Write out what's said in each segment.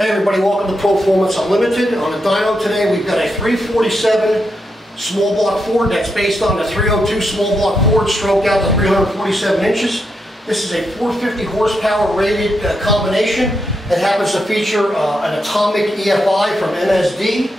Hey everybody, welcome to Proformance Unlimited. On the dyno today, we've got a 347 small block Ford that's based on the 302 small block Ford stroked out to 347 inches. This is a 450 horsepower rated uh, combination. It happens to feature uh, an atomic EFI from MSD.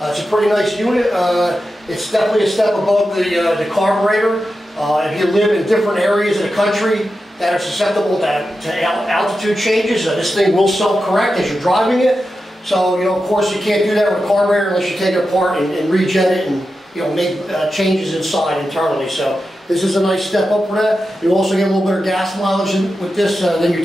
Uh, it's a pretty nice unit. Uh, it's definitely a step above the, uh, the carburetor. Uh, if you live in different areas of the country that are susceptible to, to altitude changes, uh, this thing will self-correct as you're driving it. So, you know, of course, you can't do that with a carburetor unless you take it apart and, and rejet it and, you know, make uh, changes inside internally. So this is a nice step up for that. You also get a little of gas mileage in, with this uh, than your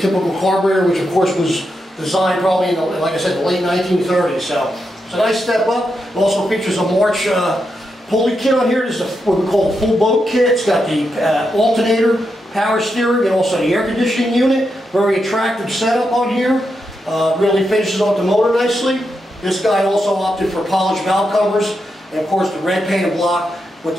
typical carburetor, which of course was designed probably in, the, like I said, the late 1930s. So it's a nice step up. It also features a March uh, pulley kit on here. This is what we call a full boat kit. It's got the uh, alternator, power steering, and also the air conditioning unit. Very attractive setup on here. Uh, really finishes off the motor nicely. This guy also opted for polished valve covers, and of course the red painted block with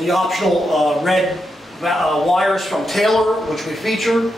the optional uh, red uh, wires from Taylor, which we feature.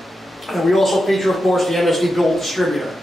And we also feature, of course, the MSD Billet distributor.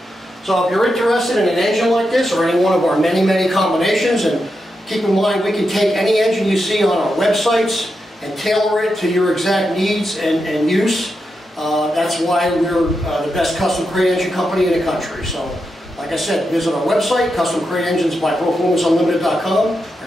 So if you're interested in an engine like this or any one of our many, many combinations, and keep in mind we can take any engine you see on our websites and tailor it to your exact needs and, and use. Uh, that's why we're uh, the best custom crate engine company in the country. So, like I said, visit our website, Custom Engines by or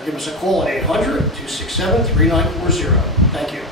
give us a call at 800-267-3940. Thank you.